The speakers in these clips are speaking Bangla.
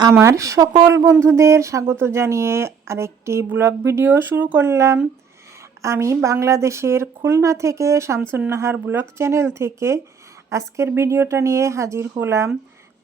আমার সকল বন্ধুদের স্বাগত জানিয়ে আরেকটি ব্লগ ভিডিও শুরু করলাম। আমি বাংলাদেশের খুলনা থেকে শামসুন্নাহার ব্লগ চ্যানেল থেকে আজকের ভিডিওটা নিয়ে হাজির হলাম।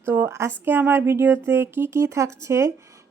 তো আজকে আমার ভিডিওতে কি কি থাকছে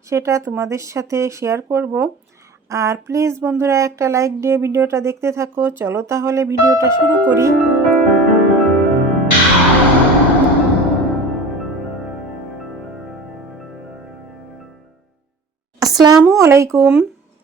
সেটা তোমাদের সাথে শেয়ার করব। আর প্লিজ বন্ধুরা একটা লাইক দিয়ে ভিডিওটা দেখতে থাকো। চলো তাহলে ভিডিওটা শুরু করি। আসসালামু আলাইকুম।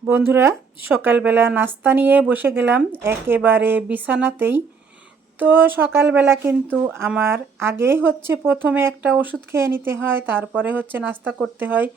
বন্ধুরা, সকালবেলা নাস্তা নিয়ে বসে গেলাম একেবারে বিছানাতেই। তো সকালবেলা কিন্তু আমার আগেই হচ্ছে প্রথমে একটা ওষুধ খেয়ে নিতে হয়, তারপরে হচ্ছে নাস্তা করতে হয়।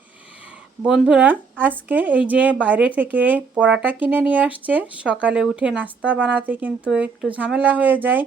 বন্ধুরা, আজকে এই যে বাইরে থেকে পড়াটা কিনে নিয়ে আসছে, সকালে উঠে নাস্তা বানাতে কিন্তু একটু ঝামেলা হয়ে যায়,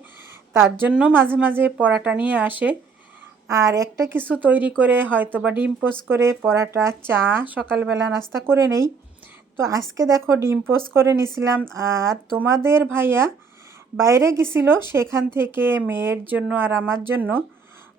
তার জন্য মাঝে মাঝে পড়াটা নিয়ে আসে। আর একটা কিছু তৈরি করে হয়তো বা ডিম পোস্ট করে পরাটা চা, সকালবেলা নাস্তা করে নেই। তো আজকে দেখো ডিম পোস্ট করে নিছিলাম। আর তোমাদের ভাইয়া বাইরে গেছিল সেখান থেকে মেয়ের জন্য আর আমার জন্য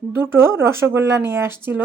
দুটো রসগোল্লা নিয়ে আসছিল।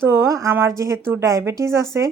তো আমার যেহেতু ডায়াবেটিস আছে,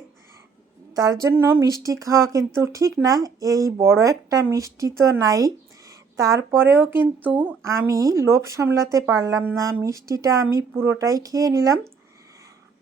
তার জন্য মিষ্টি খাওয়া কিন্তু ঠিক না। এই বড় একটা মিষ্টি তো নাই। তারপরেও কিন্তু আমি লোভ সামলাতে পারলাম না। মিষ্টিটা আমি পুরোটাই খেয়ে নিলাম।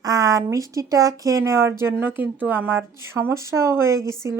আর মিষ্টিটা খেয়ে নেওয়ার জন্য কিন্তু আমার সমস্যাও হয়ে গেছিল।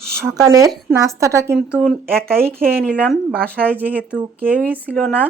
সকালের নাস্তাটা কিন্তু একাই খেয়ে নিলাম। বাসায় যেহেতু কেউই ছিল না,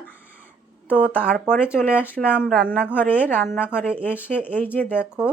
তো তারপরে চলে আসলাম রান্নাঘরে। রান্নাঘরে এসে এই যে দেখো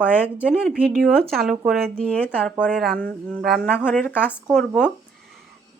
কয়েকজনের ভিডিও চালু করে দিয়ে তারপরে রান্নাঘরের কাজ করব।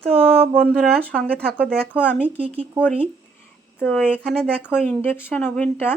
তো বন্ধুরা, সঙ্গে থাকো, দেখো আমি কি কি করি। তো এখানে দেখো ইন্ডাকশান ওভেনটা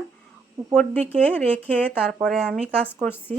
উপর দিকে রেখে তারপরে আমি কাজ করছি।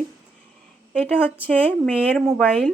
এটা হচ্ছে মেয়ের মোবাইল,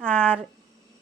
আর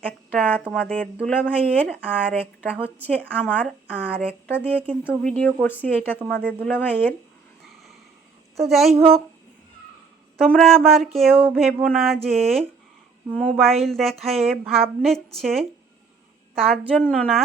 একটা তোমাদের দুলা ভাইয়ের আর একটা হচ্ছে আমার, আর একটা দিয়ে কিন্তু ভিডিও করছি, এটা তোমাদের দুলা ভাইয়ের তো যাই হোক তোমরা আবার কেউ ভেবো না যে মোবাইল দেখায় ভাব নিচ্ছে। তার জন্য না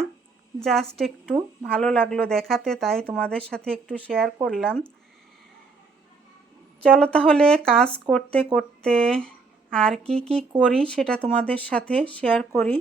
জাস্ট একটু ভালো লাগল দেখাতে, তাই তোমাদের সাথে একটু শেয়ার করলাম। চলো তাহলে কাজ করতে করতে আর কি কি করি সেটা তোমাদের সাথে শেয়ার করি।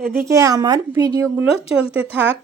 এদিকে আমার ভিডিওগুলো চলতে থাক।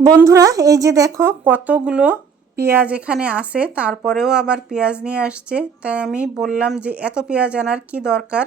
বন্ধুরা, এই যে দেখো কতগুলো পেঁয়াজ এখানে আসে তারপরেও আবার পেঁয়াজ নিয়ে আসছে। তাই আমি বললাম যে, এত পেঁয়াজ আনার কি দরকার?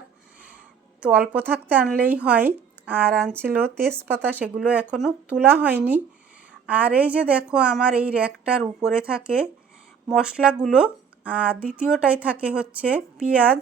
তো অল্প থাকতে আনলেই হয়। আর আনছিল তেজপাতা, সেগুলো এখনও তোলা হয়নি। আর এই যে দেখো, আমার এই র্যাকটার উপরে থাকে মশলাগুলো। আর দ্বিতীয়টাই থাকে হচ্ছে পেঁয়াজ,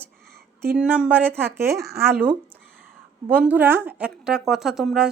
তিন নম্বরে থাকে আলু। বন্ধুরা, একটা কথা তোমরা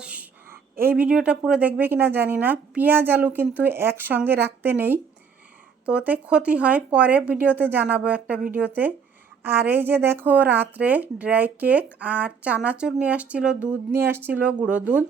এই ভিডিওটা পুরো দেখবে কিনা জানি না। পেঁয়াজ, আলু কিন্তু একসঙ্গে রাখতে নেই। তো ওতে ক্ষতি হয়, পরে ভিডিওতে জানাব একটা ভিডিওতে। আর এই যে দেখো, রাত্রে ড্রাই কেক আর চানাচুর নিয়ে আসছিল, দুধ নিয়ে আসছিল, গুঁড়ো দুধ,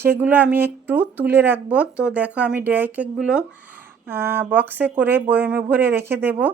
সেগুলো আমি একটু তুলে রাখব। তো দেখো, আমি ড্রাই কেকগুলো বক্সে করে বয়মে ভরে রেখে দেবো।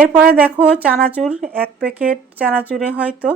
এরপরে দেখো চানাচুর, এক প্যাকেট চানাচুরে হয়তো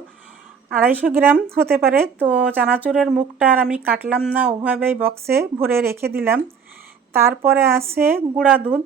আড়াইশো গ্রাম হতে পারে। তো চানাচুরের মুখটা আর আমি কাটলাম না, ওভাবেই বক্সে ভরে রেখে দিলাম। তারপরে আছে গুঁড়া দুধ।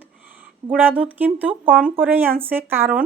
গুঁড়া দুধ কিন্তু কম করেই আনছে, কারণ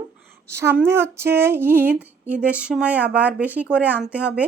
সামনে হচ্ছে ঈদ। ঈদের সময় আবার বেশি করে আনতে হবে।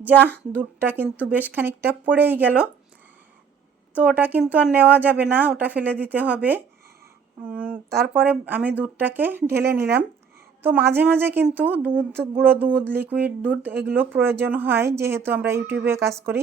যা দুধটা কিন্তু বেশ খানিকটা পড়েই গেল। তো ওটা কিন্তু আর নেওয়া যাবে না, ওটা ফেলে দিতে হবে। তারপরে আমি দুধটাকে ঢেলে নিলাম। তো মাঝে মাঝে কিন্তু দুধ, গুঁড়ো দুধ লিকুইড দুধ এগুলো প্রয়োজন হয়, যেহেতু আমরা ইউটিউবে কাজ করি।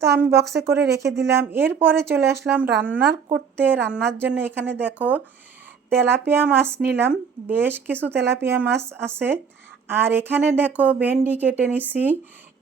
তো আমি বক্সে করে রেখে দিলাম। এরপরে চলে আসলাম রান্নার করতে। রান্নার জন্য এখানে দেখো তেলাপিয়া মাছ নিলাম। বেশ কিছু তেলাপিয়া মাছ আছে। আর এখানে দেখো ভেন্ডি কেটে নিছি।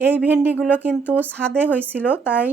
এই ভেন্ডিগুলো কিন্তু ছাদে হয়েছিল, তাই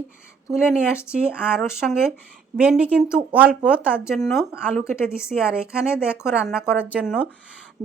তুলে নিয়ে আসছি। আর ওর সঙ্গে ভেন্ডি কিন্তু অল্প, তার জন্য আলু কেটে দিছি। আর এখানে দেখো রান্না করার জন্য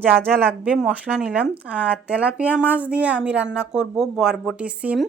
যা যা লাগবে মশলা নিলাম। আর তেলাপিয়া মাছ দিয়ে আমি রান্না করব বরবটি সিম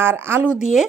আর আলু দিয়ে।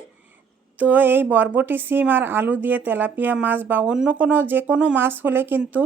তো এই বরবটি সিম আর আলু দিয়ে তেলাপিয়া মাছ বা অন্য কোনো, যে কোনো মাছ হলে কিন্তু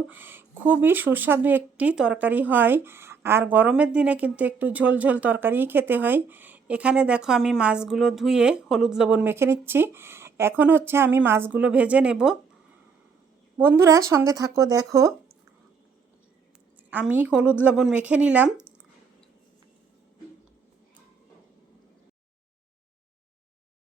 খুবই সুস্বাদু একটি তরকারি হয়। আর গরমের দিনে কিন্তু একটু ঝোল ঝোল তরকারিই খেতে হয়। এখানে দেখো আমি মাছগুলো ধুয়ে হলুদ লবণ মেখে নিচ্ছি। এখন হচ্ছে আমি মাছগুলো ভেজে নেব। বন্ধুরা, সঙ্গে থাকো, দেখো। আমি হলুদ লবণ মেখে নিলাম।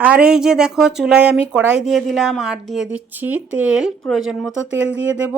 আর এই যে দেখো, চুলায় আমি কড়াই দিয়ে দিলাম, আর দিয়ে দিচ্ছি তেল। প্রয়োজন মতো তেল দিয়ে দেব।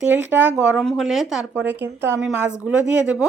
তেলটা গরম হলে তারপরে কিন্তু আমি মাছগুলো দিয়ে দেব।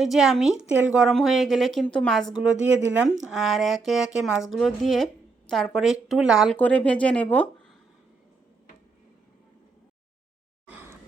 এই যে আমি তেল গরম হয়ে গেলে কিন্তু মাছগুলো দিয়ে দিলাম, আর একে একে মাছগুলো দিয়ে তারপরে একটু লাল করে ভেজে নেব।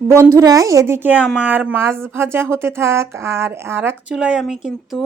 বন্ধুরা, এদিকে আমার মাছ ভাজা হতে থাক, আর আর এক চুলায় আমি কিন্তু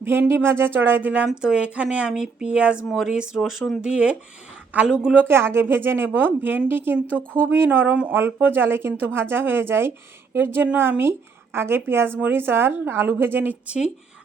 ভেন্ডি ভাজা চড়াই দিলাম। তো এখানে আমি পেঁয়াজ, মরিচ, রসুন দিয়ে আলুগুলোকে আগে ভেজে নেব। ভেন্ডি কিন্তু খুবই নরম, অল্প জালে কিন্তু ভাজা হয়ে যায়। এর জন্য আমি আগে পেঁয়াজ মরিচ আর আলু ভেজে নিচ্ছি।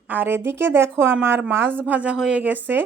আর এদিকে দেখো আমার মাছ ভাজা হয়ে গেছে।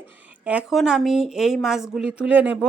এখন আমি এই মাছগুলি তুলে নেব।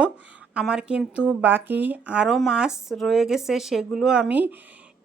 আমার কিন্তু বাকি আরও মাছ রয়ে গেছে, সেগুলো আমি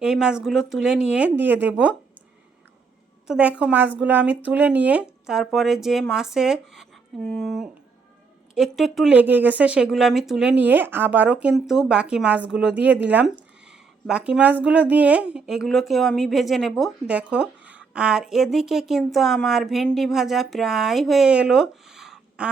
এই মাছগুলো তুলে নিয়ে দিয়ে দেব। তো দেখো মাছগুলো আমি তুলে নিয়ে তারপরে যে মাছে একটু একটু লেগে গেছে সেগুলো আমি তুলে নিয়ে আবারও কিন্তু বাকি মাছগুলো দিয়ে দিলাম। বাকি মাছগুলো দিয়ে এগুলোকেও আমি ভেজে নেব, দেখো। আর এদিকে কিন্তু আমার ভেন্ডি ভাজা প্রায় হয়ে এলো।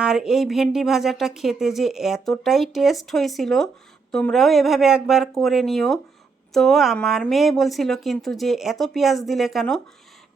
আর এই ভেন্ডি ভাজাটা খেতে যে এতটাই টেস্ট হয়েছিল, তোমরাও এভাবে একবার করে নিও। তো আমার মেয়ে বলছিল কিন্তু যে, এত পেঁয়াজ দিলে কেন?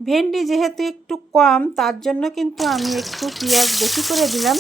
ভেন্ডি যেহেতু একটু কম, তার জন্য কিন্তু আমি একটু পেঁয়াজ বেশি করে দিলাম।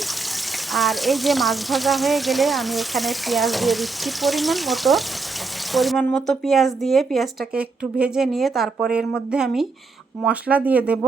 আর এই যে মাছ ভাজা হয়ে গেলে আমি এখানে পেঁয়াজ দিয়ে দিচ্ছি পরিমাণ মতো। পরিমাণ মতো পেঁয়াজ দিয়ে পেঁয়াজটাকে একটু ভেজে নিয়ে তারপরে এর মধ্যে আমি মশলা দিয়ে দেব।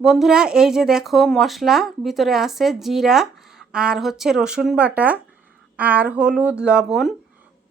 বন্ধুরা, এই যে দেখো মশলা, ভিতরে আছে জিরা আর হচ্ছে রসুন বাটা আর হলুদ, লবণ।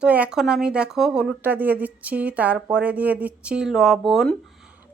তো এখন আমি দেখো হলুদটা দিয়ে দিচ্ছি, তারপরে দিয়ে দিচ্ছি লবণ।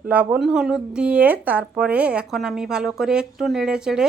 লবণ, হলুদ দিয়ে তারপরে এখন আমি ভালো করে একটু নেড়ে চেড়ে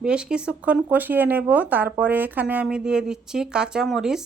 বেশ কিছুক্ষণ কষিয়ে নেব। তারপরে এখানে আমি দিয়ে দিচ্ছি কাঁচা মরিচ।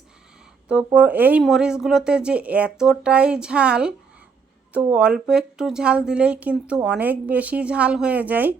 তো এই মরিচগুলোতে যে এতটাই ঝাল, তো অল্প একটু ঝাল দিলেই কিন্তু অনেক বেশি ঝাল হয়ে যায়।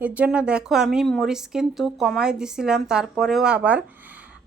এর জন্য দেখো আমি মরিচ কিন্তু কমায় দিছিলাম, তারপরেও আবার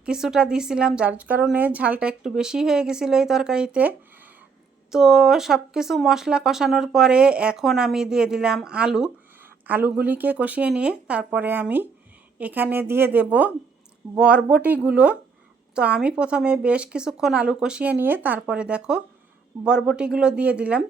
কিছুটা দিছিলাম, যার কারণে ঝালটা একটু বেশি হয়ে গেছিল এই তরকারিতে। তো সব কিছু মশলা কষানোর পরে এখন আমি দিয়ে দিলাম আলু। আলুগুলিকে কষিয়ে নিয়ে তারপরে আমি এখানে দিয়ে দেব বরবটিগুলো। তো আমি প্রথমে বেশ কিছুক্ষণ আলু কষিয়ে নিয়ে তারপরে দেখো বরবটিগুলো দিয়ে দিলাম।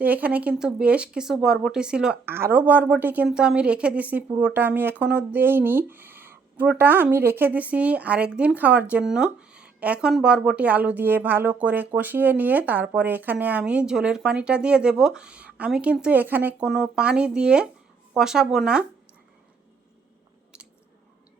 তো এখানে কিন্তু বেশ কিছু বরবটি ছিল। আরও বরবটি কিন্তু আমি রেখে দিছি, পুরোটা আমি এখনও দেইনি। পুরোটা আমি রেখে দিছি আরেকদিন খাওয়ার জন্য। এখন বরবটি আলু দিয়ে ভালো করে কষিয়ে নিয়ে তারপরে এখানে আমি ঝোলের পানিটা দিয়ে দেব। আমি কিন্তু এখানে কোনো পানি দিয়ে কষাবো না।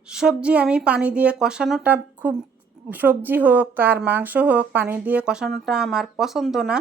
সবজি আমি পানি দিয়ে কষানোটা খুব সবজি হোক আর মাংস হোক, পানি দিয়ে কষানোটা আমার পছন্দ না।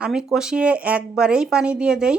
আমি কষিয়ে একবারেই পানি দিয়ে দেই।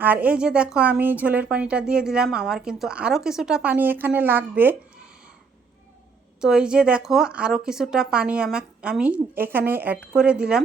আর এই যে দেখো, আমি ঝোলের পানিটা দিয়ে দিলাম। আমার কিন্তু আরও কিছুটা পানি এখানে লাগবে। তো এই যে দেখো আরও কিছুটা পানি আমাক আমি এখানে অ্যাড করে দিলাম।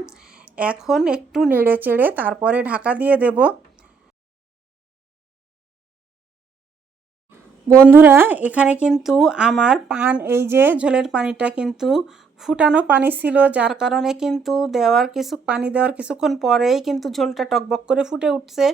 এখন একটু নেড়ে চেড়ে তারপরে ঢাকা দিয়ে দেব। বন্ধুরা, এখানে কিন্তু আমার পান, এই যে ঝোলের পানিটা কিন্তু ফুটানো পানি ছিল, যার কারণে কিন্তু দেওয়ার কিছু, পানি দেওয়ার কিছুক্ষণ পরেই কিন্তু ঝোলটা টকবক করে ফুটে উঠছে।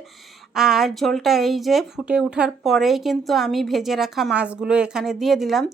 আর ঝোলটা এই যে ফুটে ওঠার পরেই কিন্তু আমি ভেজে রাখা মাছগুলো এখানে দিয়ে দিলাম।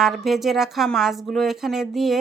আর ভেজে রাখা মাছগুলো এখানে দিয়ে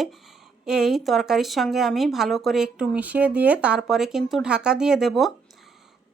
এই তরকারির সঙ্গে আমি ভালো করে একটু মিশিয়ে দিয়ে তারপরে কিন্তু ঢাকা দিয়ে দেব।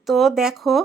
তো দেখো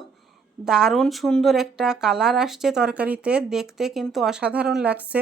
দারুণ সুন্দর একটা কালার আসছে তরকারিতে। দেখতে কিন্তু অসাধারণ লাগছে।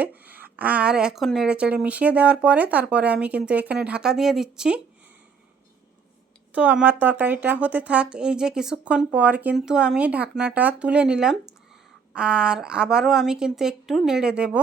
আর এখন নেড়ে চেড়ে মিশিয়ে দেওয়ার পরে তারপরে আমি কিন্তু এখানে ঢাকা দিয়ে দিচ্ছি। তো আমার তরকারিটা হতে থাক। এই যে কিছুক্ষণ পর কিন্তু আমি ঢাকনাটা তুলে নিলাম। আর আবারও আমি কিন্তু একটু নেড়ে দেব।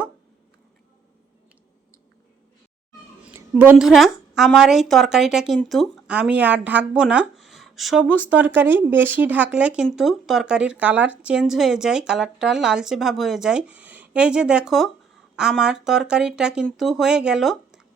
বন্ধুরা, আমার এই তরকারিটা কিন্তু আমি আর ঢাকবো না। সবুজ তরকারি বেশি ঢাকলে কিন্তু তরকারির কালার চেঞ্জ হয়ে যায়, কালারটা লালচে ভাব হয়ে যায়। এই যে দেখো, আমার তরকারিটা কিন্তু হয়ে গেল।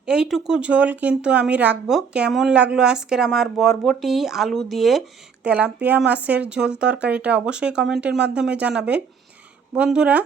এইটুকু ঝোল কিন্তু আমি রাখব। কেমন লাগল আজকের আমার বরবটি আলু দিয়ে তেলাপিয়া মাছের ঝোল তরকারিটা অবশ্যই কমেন্টের মাধ্যমে জানাবে। বন্ধুরা,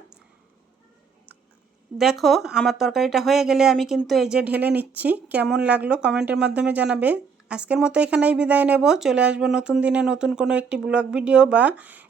দেখো, আমার তরকারিটা হয়ে গেলে আমি কিন্তু এই যে ঢেলে নিচ্ছি। কেমন লাগল কমেন্টের মাধ্যমে জানাবে। আজকের মতো এখানেই বিদায় নেব। চলে আসব নতুন দিনে নতুন কোনো একটি ব্লগ ভিডিও বা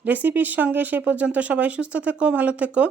রেসিপির সঙ্গে। সে পর্যন্ত সবাই সুস্থ থেকো, ভালো থেকো।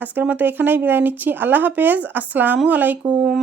আজকের মতো এখানেই বিদায় নিচ্ছি। আল্লাহ হাফেজ। আসসালামু আলাইকুম।